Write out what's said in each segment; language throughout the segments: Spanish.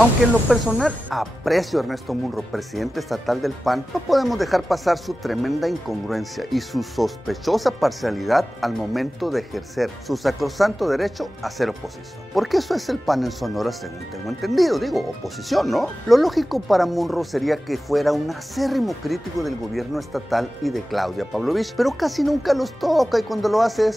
Aunque en lo personal aprecio a Ernesto Munro, presidente estatal del PAN, no podemos dejar pasar su tremenda incongruencia y su sospechosa parcialidad al momento de ejercer su sacrosanto derecho a ser oposición. Porque eso es el PAN en Sonora según tengo entendido, digo, oposición, ¿no? Lo lógico para Munro sería que fuera un acérrimo crítico del gobierno estatal y de Claudia Pavlovich, pero casi nunca los toca y cuando lo hace es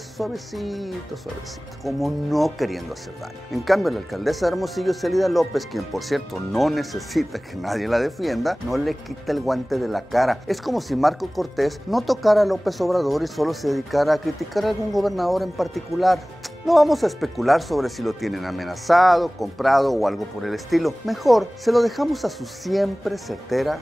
suavecito, suavecito, como no queriendo hacer daño. En cambio, la alcaldesa de Hermosillo, Celida López, quien por cierto no necesita que nadie la defienda, no le quita el guante de la cara. Es como si Marco Cortés no tocara a López Obrador y solo se dedicara a criticar a algún gobernador en particular. No vamos a especular sobre si lo tienen amenazado, comprado o algo por el estilo. Mejor se lo dejamos a su siempre certera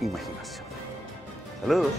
imaginación. Saludos.